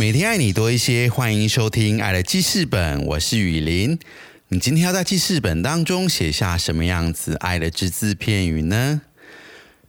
每天爱你多一些，欢迎收听《爱的记事本》，我是雨林。你今天要在记事本当中写下什么样子爱的只字片语呢？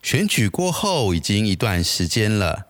选举过后已经一段时间了，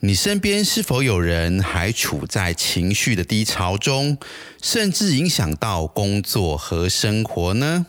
你身边是否有人还处在情绪的低潮中，甚至影响到工作和生活呢？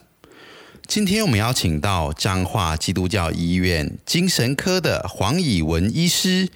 今天我们邀请到彰化基督教医院精神科的黄以文医师，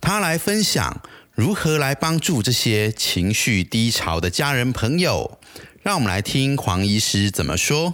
他来分享。如何来帮助这些情绪低潮的家人朋友？让我们来听黄医师怎么说。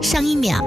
上一秒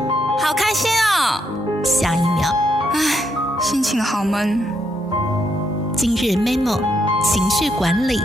好开心哦，下一秒唉，心情好闷。今日 memo 情绪管理。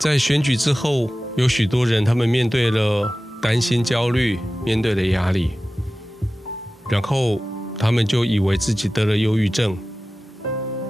在选举之后，有许多人他们面对了。担心、焦虑、面对的压力，然后他们就以为自己得了忧郁症。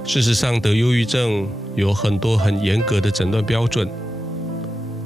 事实上，得忧郁症有很多很严格的诊断标准，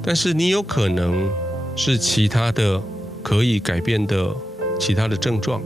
但是你有可能是其他的可以改变的其他的症状。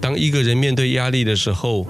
当一个人面对压力的时候，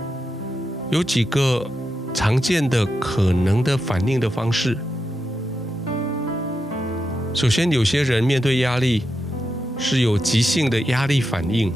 有几个常见的可能的反应的方式。首先，有些人面对压力是有急性的压力反应，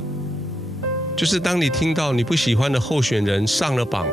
就是当你听到你不喜欢的候选人上了榜，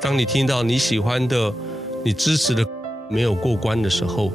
当你听到你喜欢的、你支持的 没有过关的时候，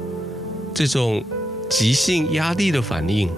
这种急性压力的反应，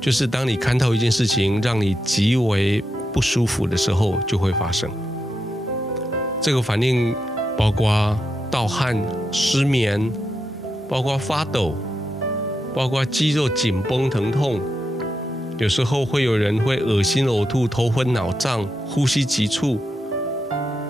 就是当你看到一件事情让你极为不舒服的时候就会发生。这个反应包括盗汗、失眠，包括发抖。包括肌肉紧绷、疼痛，有时候会有人会恶心、呕吐、头昏脑胀、呼吸急促。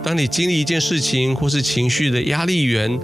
当你经历一件事情或是情绪的压力源，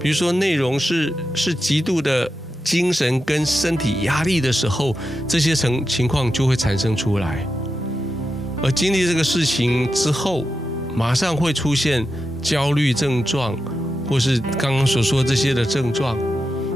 比如说内容是是极度的精神跟身体压力的时候，这些情情况就会产生出来。而经历这个事情之后，马上会出现焦虑症状，或是刚刚所说这些的症状。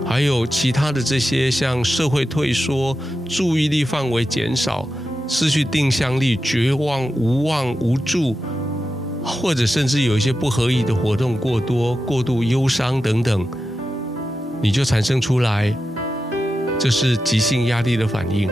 还有其他的这些，像社会退缩、注意力范围减少、失去定向力、绝望、无望、无助，或者甚至有一些不合意的活动过多、过度忧伤等等，你就产生出来，这是急性压力的反应。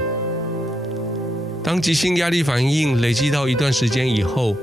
当急性压力反应累积到一段时间以后，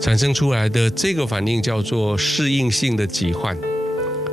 产生出来的这个反应叫做适应性的疾患。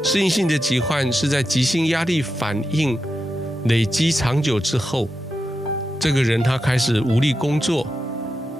适应性的疾患是在急性压力反应累积长久之后，这个人他开始无力工作，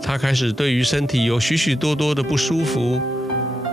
他开始对于身体有许许多多的不舒服，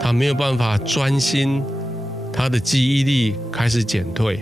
他没有办法专心，他的记忆力开始减退，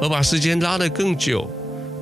而把时间拉得更久，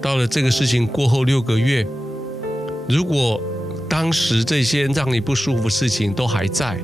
到了这个事情过后六个月，如果当时这些让你不舒服的事情都还在。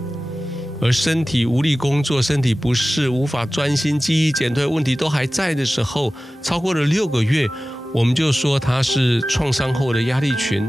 而身体无力工作、身体不适、无法专心、记忆减退问题都还在的时候，超过了六个月，我们就说他是创伤后的压力群。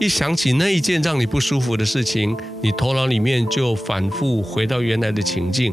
一想起那一件让你不舒服的事情，你头脑里面就反复回到原来的情境，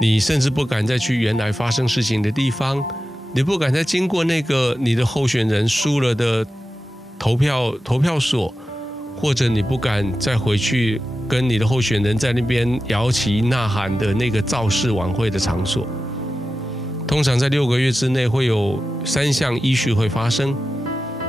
你甚至不敢再去原来发生事情的地方，你不敢再经过那个你的候选人输了的投票投票所，或者你不敢再回去。跟你的候选人在那边摇旗呐喊的那个造势晚会的场所，通常在六个月之内会有三项依序会发生。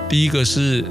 第一个是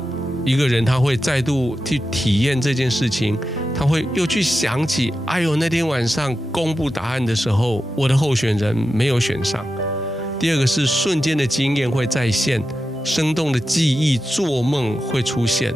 一个人他会再度去体验这件事情，他会又去想起，哎呦那天晚上公布答案的时候，我的候选人没有选上。第二个是瞬间的经验会再现，生动的记忆做梦会出现，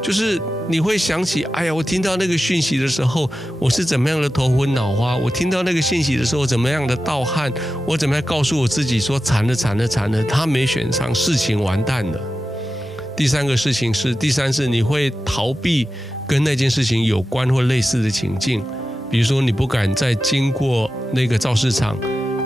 就是。你会想起，哎呀，我听到那个讯息的时候，我是怎么样的头昏脑花？我听到那个讯息的时候，怎么样的盗汗？我怎么样告诉我自己说，惨了，惨了，惨了，他没选上，事情完蛋了。第三个事情是，第三是你会逃避跟那件事情有关或类似的情境，比如说你不敢再经过那个造市场，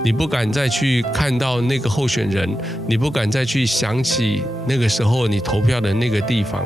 你不敢再去看到那个候选人，你不敢再去想起那个时候你投票的那个地方。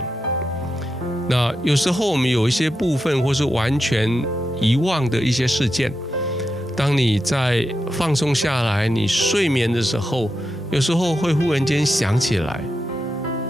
那有时候我们有一些部分或是完全遗忘的一些事件，当你在放松下来、你睡眠的时候，有时候会忽然间想起来。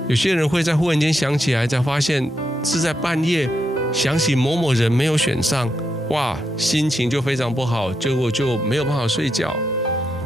有些人会在忽然间想起来，才发现是在半夜想起某某人没有选上，哇，心情就非常不好，结果就没有办法睡觉，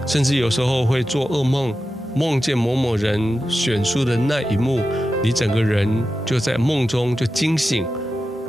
甚至有时候会做噩梦，梦见某某人选书的那一幕，你整个人就在梦中就惊醒，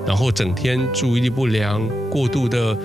然后整天注意力不良，过度的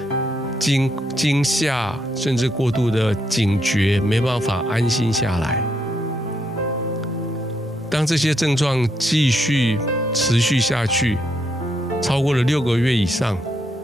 惊惊吓，甚至过度的警觉，没办法安心下来。当这些症状继续持续下去，超过了六个月以上，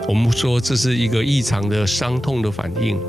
我们说这是一个异常的伤痛的反应。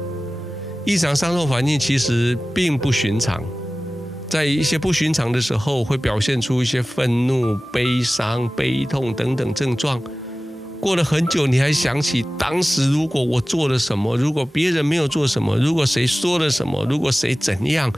异常伤痛反应其实并不寻常，在一些不寻常的时候，会表现出一些愤怒、悲伤、悲痛等等症状。过了很久，你还想起当时如果我做了什么，如果别人没有做什么，如果谁说了什么，如果谁怎样。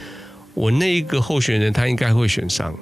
我那一个候选人，他应该会选上。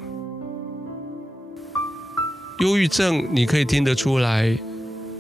忧郁症，你可以听得出来，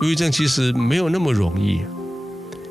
忧郁症其实没有那么容易。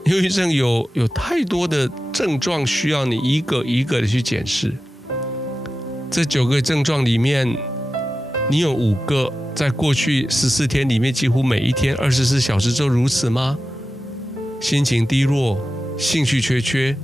忧郁症有有太多的症状需要你一个一个的去检视。这九个症状里面，你有五个在过去十四天里面几乎每一天二十四小时都如此吗？心情低落，兴趣缺缺，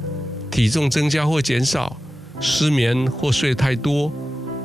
体重增加或减少。失眠或睡太多，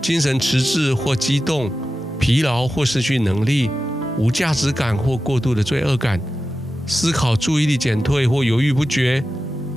精神迟滞或激动，疲劳或失去能力，无价值感或过度的罪恶感，思考注意力减退或犹豫不决，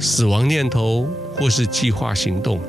死亡念头或是计划行动。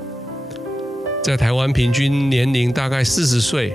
在台湾平均年龄大概四十岁，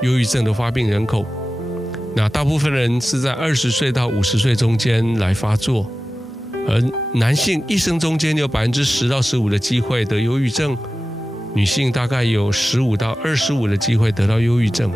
忧郁症的发病人口，那大部分人是在二十岁到五十岁中间来发作，而男性一生中间有百分之十到十五的机会得忧郁症。女性大概有十五到二十五的机会得到忧郁症。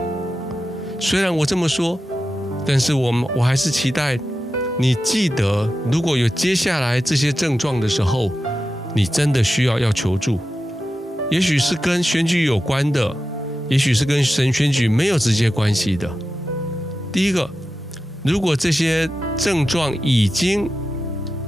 虽然我这么说，但是我们我还是期待你记得，如果有接下来这些症状的时候，你真的需要要求助。也许是跟选举有关的，也许是跟神选举没有直接关系的。第一个，如果这些症状已经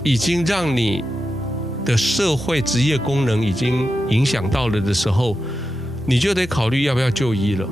已经让你。的社会职业功能已经影响到了的时候，你就得考虑要不要就医了。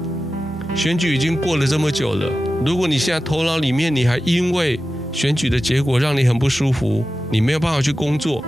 选举已经过了这么久了，如果你现在头脑里面你还因为选举的结果让你很不舒服，你没有办法去工作，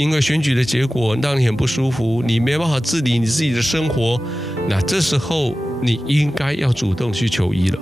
因为选举的结果让你很不舒服，你没办法自理你自己的生活，那这时候你应该要主动去求医了。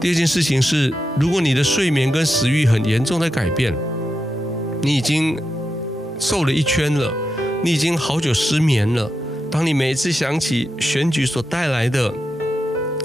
第二件事情是，如果你的睡眠跟食欲很严重的改变，你已经。瘦了一圈了，你已经好久失眠了。当你每一次想起选举所带来的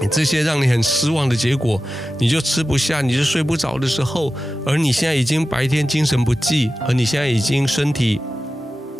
这些让你很失望的结果，你就吃不下，你就睡不着的时候，而你现在已经白天精神不济，而你现在已经身体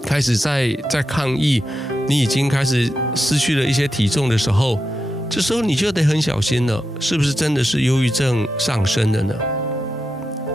开始在在抗议，你已经开始失去了一些体重的时候，这时候你就得很小心了，是不是真的是忧郁症上升了呢？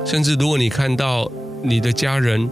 甚至如果你看到你的家人，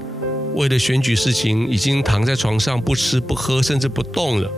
为了选举事情，已经躺在床上不吃不喝，甚至不动了。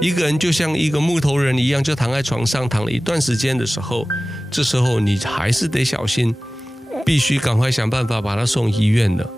一个人就像一个木头人一样，就躺在床上躺了一段时间的时候，这时候你还是得小心，必须赶快想办法把他送医院的。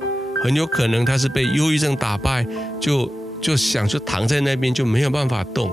很有可能他是被忧郁症打败，就就想就躺在那边就没有办法动，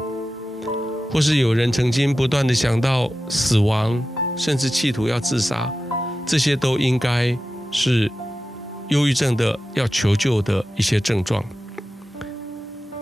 或是有人曾经不断的想到死亡，甚至企图要自杀，这些都应该是。忧郁症的要求救的一些症状，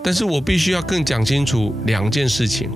但是我必须要更讲清楚两件事情，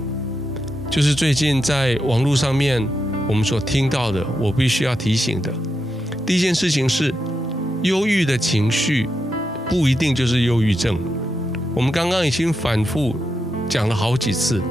就是最近在网络上面我们所听到的，我必须要提醒的。第一件事情是，忧郁的情绪不一定就是忧郁症。我们刚刚已经反复讲了好几次，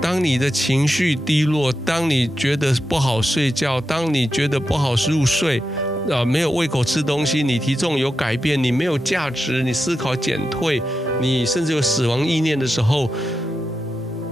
当你的情绪低落，当你觉得不好睡觉，当你觉得不好入睡。啊，没有胃口吃东西，你体重有改变，你没有价值，你思考减退，你甚至有死亡意念的时候，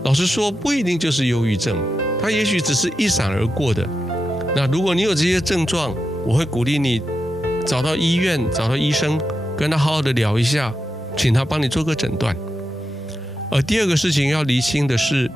老实说，不一定就是忧郁症，它也许只是一闪而过的。那如果你有这些症状，我会鼓励你找到医院，找到医生，跟他好好的聊一下，请他帮你做个诊断。而第二个事情要厘清的是，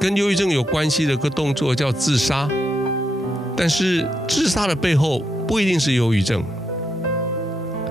跟忧郁症有关系的个动作叫自杀，但是自杀的背后不一定是忧郁症。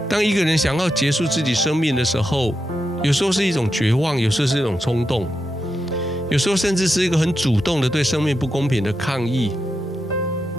当一个人想要结束自己生命的时候，有时候是一种绝望，有时候是一种冲动，有时候甚至是一个很主动的对生命不公平的抗议，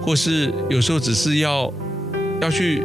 或是有时候只是要要去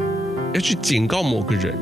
要去警告某个人。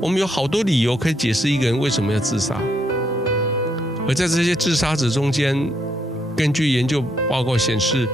我们有好多理由可以解释一个人为什么要自杀，而在这些自杀者中间，根据研究报告显示，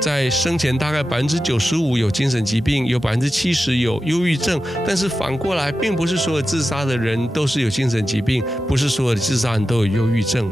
在生前大概百分之九十五有精神疾病，有百分之七十有忧郁症。但是反过来，并不是所有自杀的人都是有精神疾病，不是所有的自杀人都有忧郁症，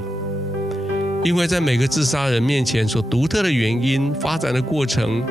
因为在每个自杀人面前所独特的原因、发展的过程，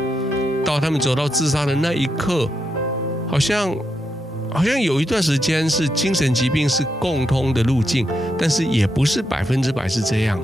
到他们走到自杀的那一刻，好像。好像有一段时间是精神疾病是共通的路径，但是也不是百分之百是这样，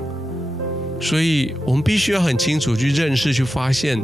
所以我们必须要很清楚去认识、去发现、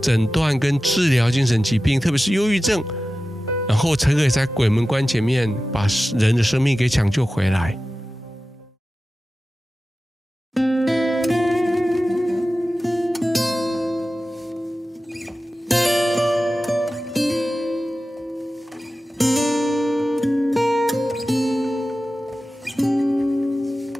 诊断跟治疗精神疾病，特别是忧郁症，然后才可以在鬼门关前面把人的生命给抢救回来。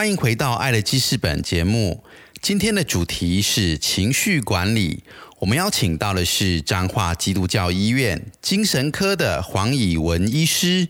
欢迎回到《爱的记事本》节目。今天的主题是情绪管理。我们邀请到的是彰化基督教医院精神科的黄以文医师。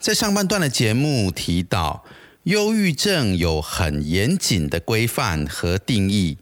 在上半段的节目提到，忧郁症有很严谨的规范和定义，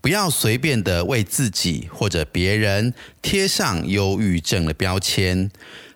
不要随便的为自己或者别人贴上忧郁症的标签。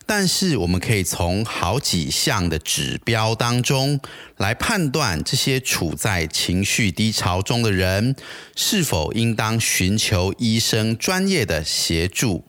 但是我们可以从好几项的指标当中来判断，这些处在情绪低潮中的人是否应当寻求医生专业的协助。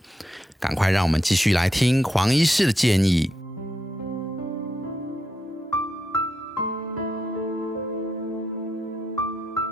赶快让我们继续来听黄医师的建议。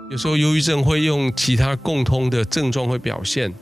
有时候忧郁症会用其他共通的症状会表现，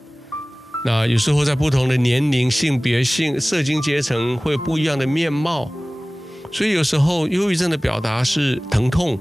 那有时候在不同的年龄、性别、性、社经阶层会有不一样的面貌，所以有时候忧郁症的表达是疼痛，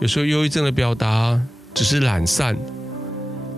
有时候忧郁症的表达只是懒散，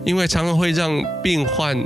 因为常常会让病患、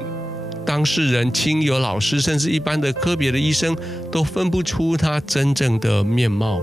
当事人、亲友、老师，甚至一般的科别的医生都分不出他真正的面貌。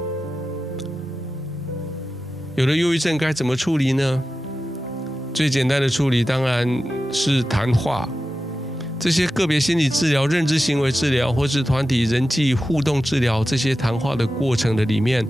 有了忧郁症该怎么处理呢？最简单的处理当然是谈话。这些个别心理治疗、认知行为治疗，或是团体人际互动治疗，这些谈话的过程的里面，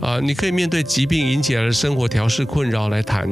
啊，你可以面对疾病引起来的生活调试困扰来谈。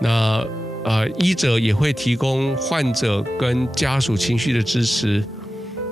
那呃，医者也会提供患者跟家属情绪的支持，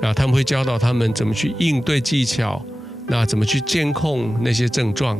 啊，他们会教导他们怎么去应对技巧，那怎么去监控那些症状。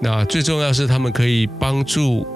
那最重要是他们可以帮助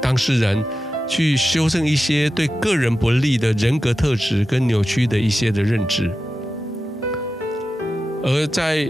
当事人。去修正一些对个人不利的人格特质跟扭曲的一些的认知，而在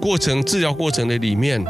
过程治疗过程的里面，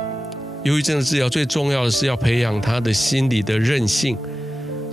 忧郁症的治疗最重要的是要培养他的心理的韧性。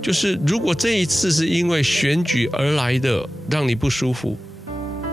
就是如果这一次是因为选举而来的让你不舒服，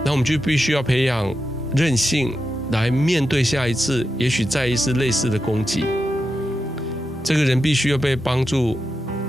那我们就必须要培养韧性来面对下一次，也许再一次类似的攻击。这个人必须要被帮助。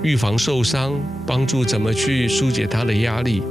预防受伤，帮助怎么去疏解他的压力，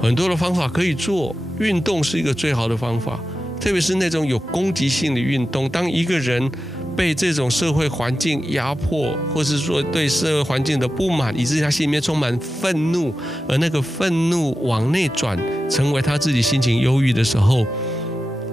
很多的方法可以做。运动是一个最好的方法，特别是那种有攻击性的运动。当一个人被这种社会环境压迫，或是说对社会环境的不满，以致他心里面充满愤怒，而那个愤怒往内转，成为他自己心情忧郁的时候，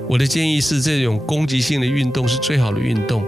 我的建议是，这种攻击性的运动是最好的运动。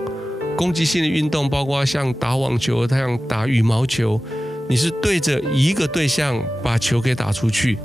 攻击性的运动包括像打网球、像打羽毛球，你是对着一个对象把球给打出去。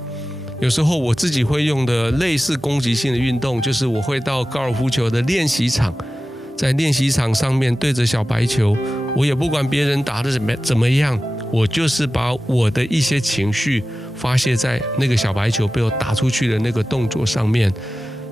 有时候我自己会用的类似攻击性的运动，就是我会到高尔夫球的练习场，在练习场上面对着小白球，我也不管别人打的怎么怎么样，我就是把我的一些情绪发泄在那个小白球被我打出去的那个动作上面。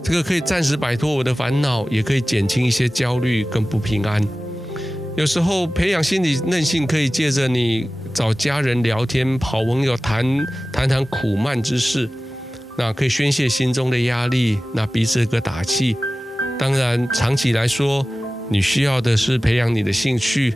这个可以暂时摆脱我的烦恼，也可以减轻一些焦虑跟不平安。有时候培养心理韧性，可以借着你找家人聊天、跑朋友谈谈谈苦闷之事，那可以宣泄心中的压力，那彼此个打气。当然，长期来说，你需要的是培养你的兴趣，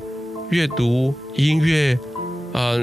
阅读、音乐，啊。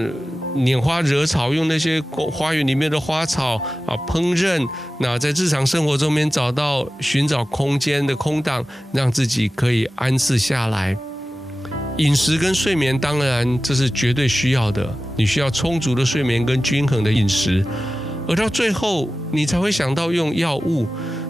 拈花惹草，用那些花园里面的花草啊烹饪，那在日常生活中面找到寻找空间的空档，让自己可以安置下来。饮食跟睡眠当然这是绝对需要的，你需要充足的睡眠跟均衡的饮食，而到最后你才会想到用药物。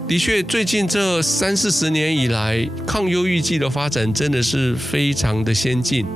的确，最近这三四十年以来，抗忧郁剂的发展真的是非常的先进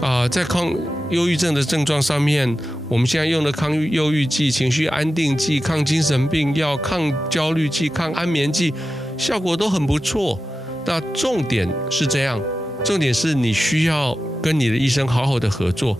啊，在抗。忧郁症的症状上面，我们现在用的抗忧郁剂、情绪安定剂、抗精神病药、抗焦虑剂、抗安眠剂，效果都很不错。那重点是这样，重点是你需要跟你的医生好好的合作，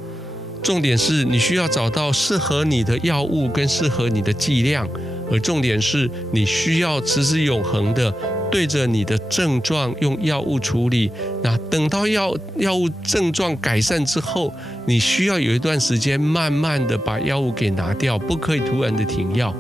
重点是你需要找到适合你的药物跟适合你的剂量，而重点是你需要持之永恒的。对着你的症状用药物处理，那等到药药物症状改善之后，你需要有一段时间慢慢的把药物给拿掉，不可以突然的停药。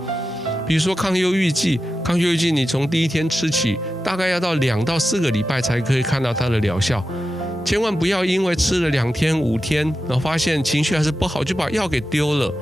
比如说抗忧郁剂，抗忧郁剂你从第一天吃起，大概要到两到四个礼拜才可以看到它的疗效，千万不要因为吃了两天五天，然后发现情绪还是不好，就把药给丢了，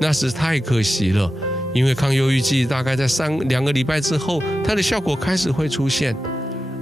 那是太可惜了。因为抗忧郁剂大概在三两个礼拜之后，它的效果开始会出现，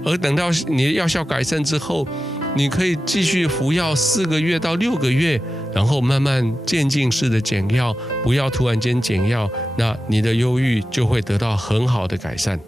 而等到你的药效改善之后，你可以继续服药四个月到六个月，然后慢慢渐进式的减药，不要突然间减药，那你的忧郁就会得到很好的改善。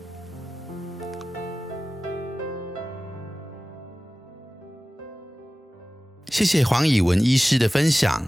谢谢黄以文医师的分享。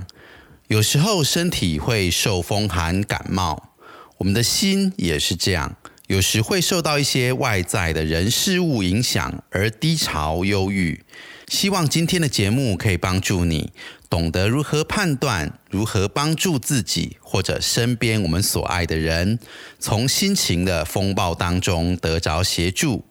有时候身体会受风寒感冒。我们的心也是这样，有时会受到一些外在的人事物影响而低潮、忧郁。希望今天的节目可以帮助你懂得如何判断，如何帮助自己或者身边我们所爱的人，从心情的风暴当中得着协助。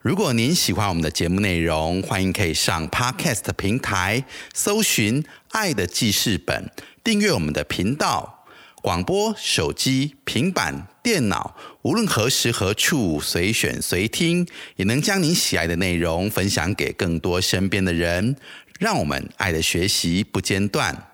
如果您喜欢我们的节目内容，欢迎可以上 Podcast 平台搜寻《爱的记事本》。订阅我们的频道。广播、手机、平板、电脑，无论何时何处，随选随听，也能将您喜爱的内容分享给更多身边的人。让我们爱的学习不间断。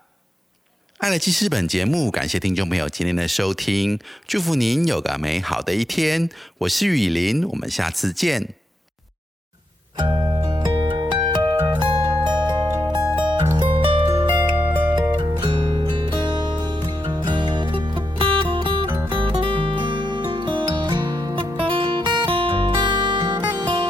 爱的记事本节目，感谢听众朋友今天的收听，祝福您有个美好的一天。我是雨林，我们下次见。